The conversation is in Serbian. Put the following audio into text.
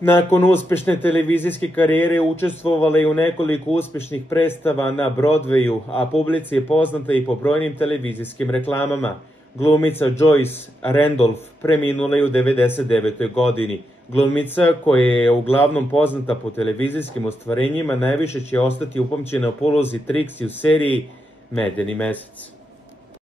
Nakon uspešne televizijske karijere učestvovala je u nekoliko uspešnih predstava na Broadwayu, a publici je poznata i po brojnim televizijskim reklamama. Glumica Joyce Randolph preminula je u 99. godini. Glumica koja je uglavnom poznata po televizijskim ostvarenjima najviše će ostati upamćena po ulozi Trixie u seriji Medeni mesec.